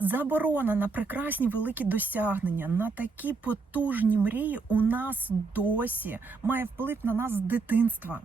Заборона на прекрасні великі досягнення, на такі потужні мрії у нас досі має вплив на нас з дитинства.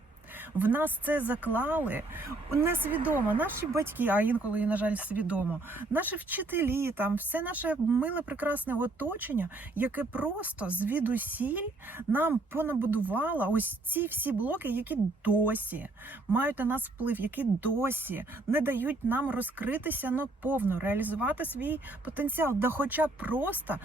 В нас це заклали. Несвідомо. Наші батьки, а інколи, на жаль, свідомо, наші вчителі, там все наше миле прекрасне оточення, яке просто звідусіль нам понабудувало ось ці всі блоки, які досі мають на нас вплив, які досі не дають нам розкритися наповно, реалізувати свій потенціал, да хоча просто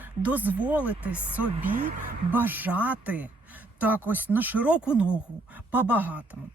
дозволити собі бажати так ось на широку ногу, по-багатому.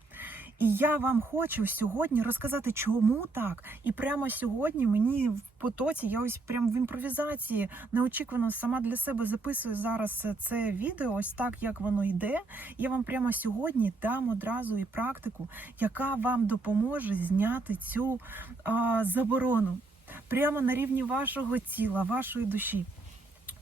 І я вам хочу сьогодні розказати, чому так. І прямо сьогодні мені в потоці, я ось прямо в імпровізації неочікувано сама для себе записую зараз це відео, ось так як воно йде. Я вам прямо сьогодні дам одразу і практику, яка вам допоможе зняти цю а, заборону прямо на рівні вашого тіла, вашої душі.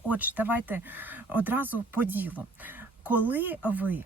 Отже, давайте одразу по ділу. Коли ви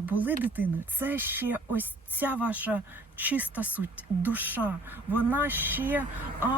були дитиною, це ще ось ця ваша чиста суть, душа. Вона ще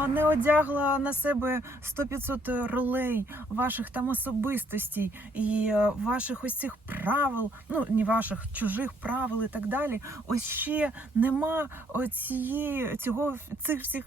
не одягла на себе 100-500 ролей ваших там особистостей і е, ваших ось цих правил, ну не ваших чужих правил і так далі. Ось ще нема оцієї цього цих всіх.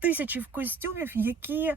Тисячів костюмів, які е,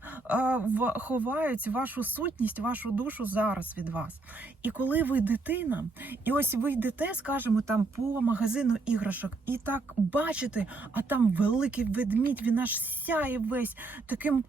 ховають вашу сутність, вашу душу зараз від вас. І коли ви дитина, і ось ви йдете, скажімо, там по магазину іграшок, і так бачите, а там великий ведмідь, він аж сяє весь таким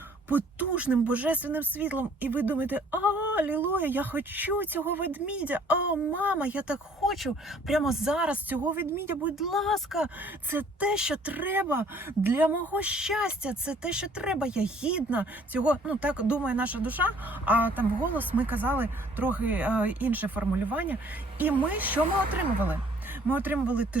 потужним божественним світлом. І ви думаєте, а, Лілоя, я хочу цього ведмідя. А, мама, я так хочу. Прямо зараз цього ведмідя, будь ласка, це те, що треба для мого щастя. Це те, що треба. Я гідна цього. Ну так думає наша душа. А там вголос ми казали трохи е, інше формулювання. І ми що ми отримували? Ми отримували ти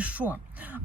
що?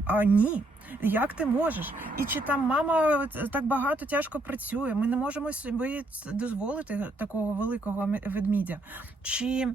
А ні. Як ти можеш? І чи там мама так багато тяжко працює? Ми не можемо собі дозволити такого великого ведмідя. Чи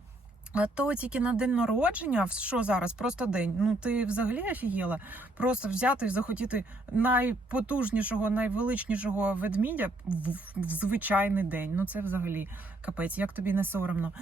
а то тільки на день народження, що зараз? Просто день. Ну ти взагалі офігіла? Просто взяти і захотіти найпотужнішого, найвеличнішого ведмідя в, звичайний день. Ну це взагалі капець, як тобі не соромно.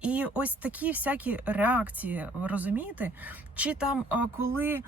І ось такі всякі реакції, розумієте? Чи там, коли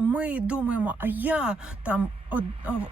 ми думаємо, а я там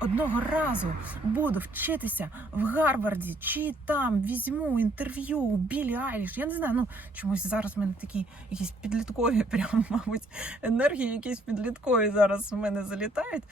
одного разу буду вчитися в Гарварді, чи там візьму інтерв'ю у Білі Айліш, я не знаю, ну чомусь зараз в мене такі якісь підліткові, прям, мабуть, енергії, якісь підліткові зараз в мене залітають.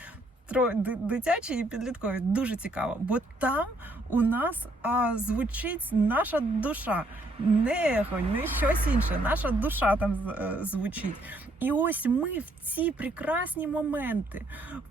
Дитячі і підліткові дуже цікаво, бо там у нас а, звучить наша душа, не ехо, не щось інше. Наша душа там е, звучить. І ось ми в ці прекрасні моменти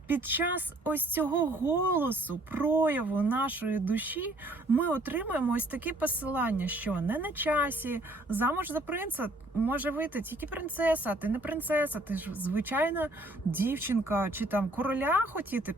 під час ось цього голосу, прояву нашої душі, ми отримуємо ось такі посилання, що не на часі, замуж за принца може вийти тільки принцеса, а ти не принцеса, ти ж звичайна дівчинка, чи там короля хотіти.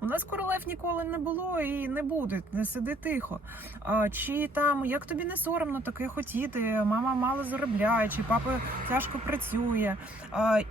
У нас королев ніколи не було і не буде. Не сиди тихо. А, чи там як тобі не соромно таке хотіти? Мама мало заробляє, чи папа тяжко працює.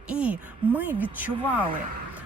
І ми відчували,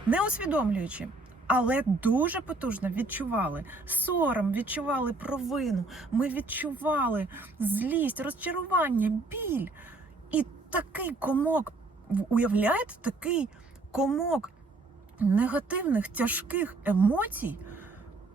не усвідомлюючи. Але дуже потужно відчували сором, відчували провину. Ми відчували злість, розчарування, біль. І такий комок, уявляєте, такий комок негативних, тяжких емоцій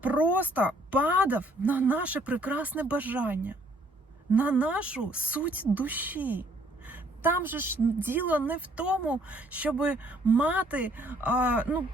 просто падав на наше прекрасне бажання, на нашу суть душі. Там же ж діло не в тому, щоб мати а, ну,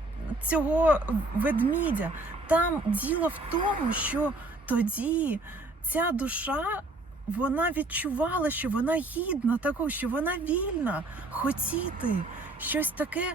цього ведмідя. Там діло в тому, що тоді ця душа вона відчувала, що вона гідна такого, що вона вільна хотіти щось таке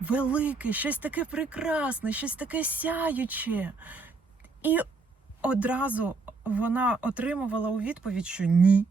велике, щось таке прекрасне, щось таке сяюче. І одразу вона отримувала у відповідь, що ні,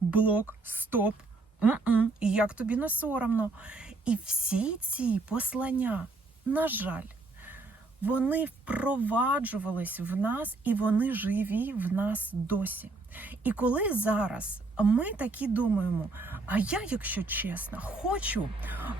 блок, стоп. М-м, і як тобі не соромно. І всі ці послання, на жаль, вони впроваджувались в нас і вони живі в нас досі. І коли зараз ми такі думаємо, а я, якщо чесно, хочу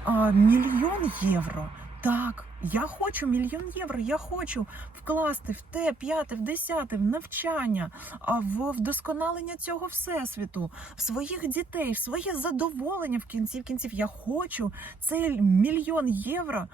а, мільйон євро, Так, я хочу мільйон євро. Я хочу вкласти в те, п'яте, в десяте, в навчання, в вдосконалення цього всесвіту, в своїх дітей, в своє задоволення в кінці в кінців. Я хочу цей мільйон євро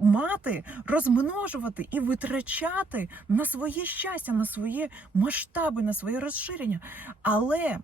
мати, розмножувати і витрачати на своє щастя, на свої масштаби, на своє розширення. Але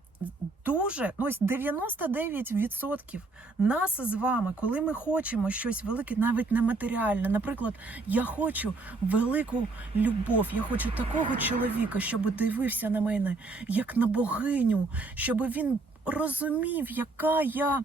дуже ну ось 99% нас з вами, коли ми хочемо щось велике, навіть нематеріальне. Наприклад, я хочу велику любов, я хочу такого чоловіка, щоб дивився на мене як на богиню, щоб він розумів, яка я.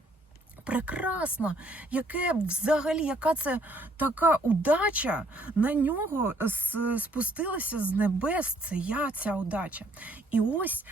Прекрасна, яке взагалі, яка це така удача на нього спустилася з небес. Це я, ця удача. І ось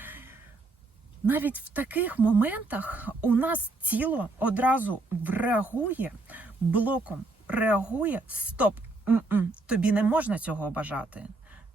навіть в таких моментах у нас тіло одразу реагує блоком, реагує стоп. М-м, тобі не можна цього бажати.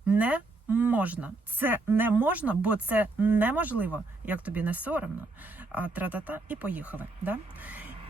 Не можна. Це не можна, бо це неможливо. Як тобі не соромно. А тра-та-та, і поїхали. Да?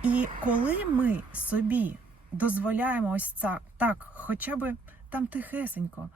І коли ми собі дозволяємо ось це так, хоча б там тихесенько,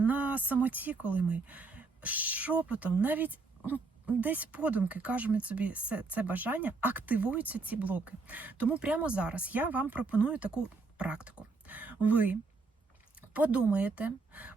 на самоті, коли ми шепотом, навіть ну, десь подумки кажемо собі це, це бажання, активуються ці блоки. Тому прямо зараз я вам пропоную таку практику. Ви подумаєте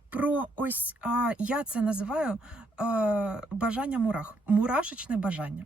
про ось, а, я це називаю а, бажання мурах, мурашечне бажання.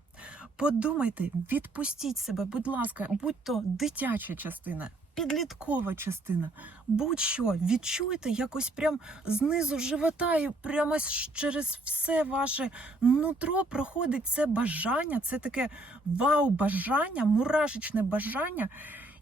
Подумайте, відпустіть себе, будь ласка, будь то дитяча частина, підліткова частина, будь-що, відчуйте якось прям знизу живота і прямо через все ваше нутро проходить це бажання, це таке вау-бажання, мурашечне бажання.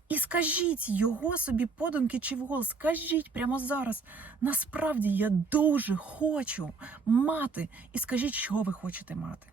І скажіть його собі подумки чи вголос, скажіть прямо зараз. Насправді я дуже хочу мати. І скажіть, що ви хочете мати.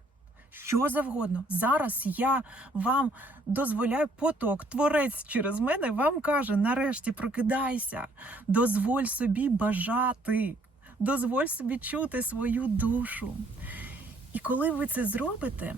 Що завгодно. Зараз я вам дозволяю поток. Творець через мене вам каже: нарешті прокидайся, дозволь собі бажати, дозволь собі чути свою душу. І коли ви це зробите,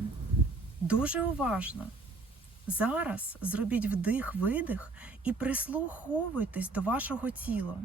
дуже уважно. Зараз зробіть вдих-видих і прислуховуйтесь до вашого тіла.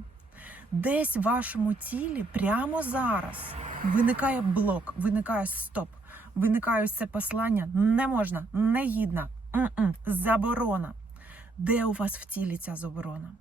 Десь в вашому тілі прямо зараз виникає блок, виникає стоп, виникає це послання не можна, не гідна, заборона. Де у вас в тілі ця заборона?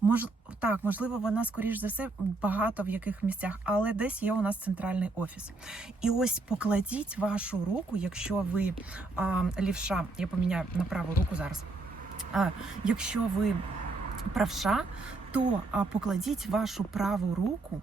Мож... Так, можливо, вона, скоріш за все, багато в яких місцях, але десь є у нас центральний офіс. І ось покладіть вашу руку, якщо ви а, лівша, я поміняю на праву руку зараз. А, якщо ви правша, то а, покладіть вашу праву руку.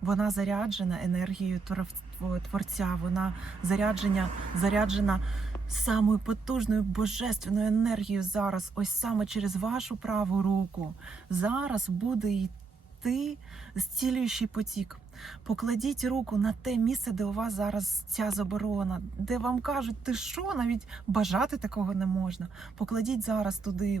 Вона заряджена енергією Твор- Творця, вона заряджена, заряджена самою потужною божественною енергією зараз, ось саме через вашу праву руку. Зараз буде йти зцілюючий потік. Покладіть руку на те місце, де у вас зараз ця заборона, де вам кажуть, ти що, навіть бажати такого не можна. Покладіть зараз туди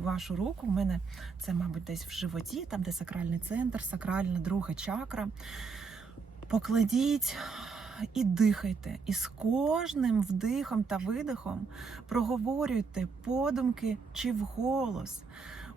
вашу руку. У мене це, мабуть, десь в животі, там де сакральний центр, сакральна друга чакра. Покладіть і дихайте. І з кожним вдихом та видихом проговорюйте подумки чи вголос,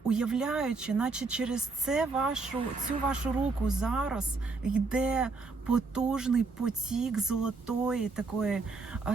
уявляючи, наче через це вашу, цю вашу руку зараз йде потужний потік золотої такої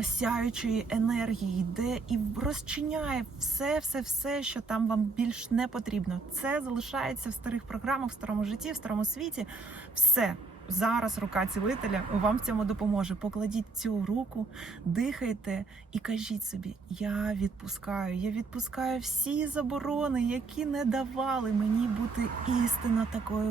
сяючої енергії, йде і розчиняє все, все, все, що там вам більш не потрібно. Це залишається в старих програмах, в старому житті, в старому світі. Все. Зараз рука цілителя вам в цьому допоможе. Покладіть цю руку, дихайте і кажіть собі: я відпускаю, я відпускаю всі заборони, які не давали мені бути істинно такою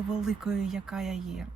великою, яка я є.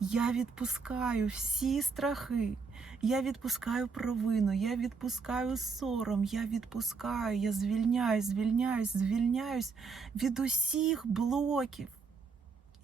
Я відпускаю всі страхи, я відпускаю провину, я відпускаю сором, я відпускаю, я звільняюсь, звільняюсь, звільняюсь від усіх блоків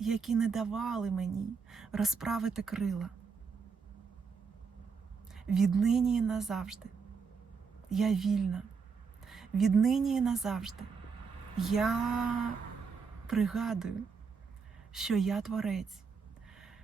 які не давали мені розправити крила. Віднині і назавжди я вільна. Віднині і назавжди я пригадую, що я творець,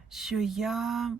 що я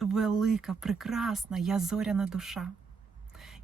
велика, прекрасна, я зоряна душа.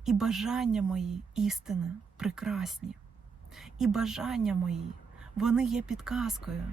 І бажання мої істини прекрасні, і бажання мої Вони є підказкою.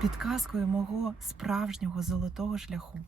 Підказкою мого справжнього золотого шляху.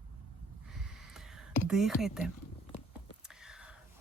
Дихайте,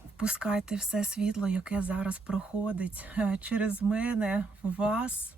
впускайте все світло, яке зараз проходить е, через мене вас.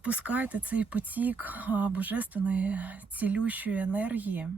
Пускайте цей потік божественної цілющої енергії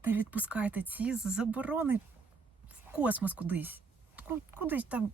та відпускайте ці заборони в космос кудись. Кудись там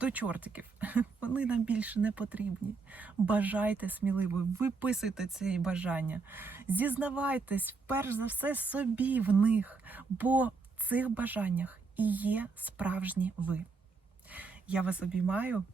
до чортиків. Вони нам більше не потрібні. Бажайте сміливо, виписуйте ці бажання, зізнавайтесь перш за все собі в них, бо в цих бажаннях і є справжні ви. Я вас обіймаю.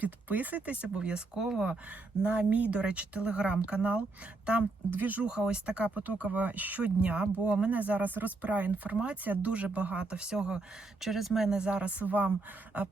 Підписуйтесь обов'язково на мій, до речі, телеграм-канал. Там двіжуха ось така потокова щодня, бо мене зараз розпирає інформація. Дуже багато всього через мене зараз вам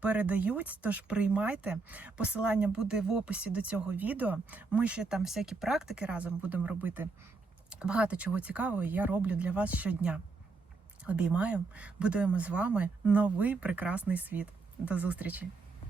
передають. Тож приймайте. Посилання буде в описі до цього відео. Ми ще там всякі практики разом будемо робити. Багато чого цікавого я роблю для вас щодня. Обіймаю, будуємо з вами новий прекрасний світ. До зустрічі!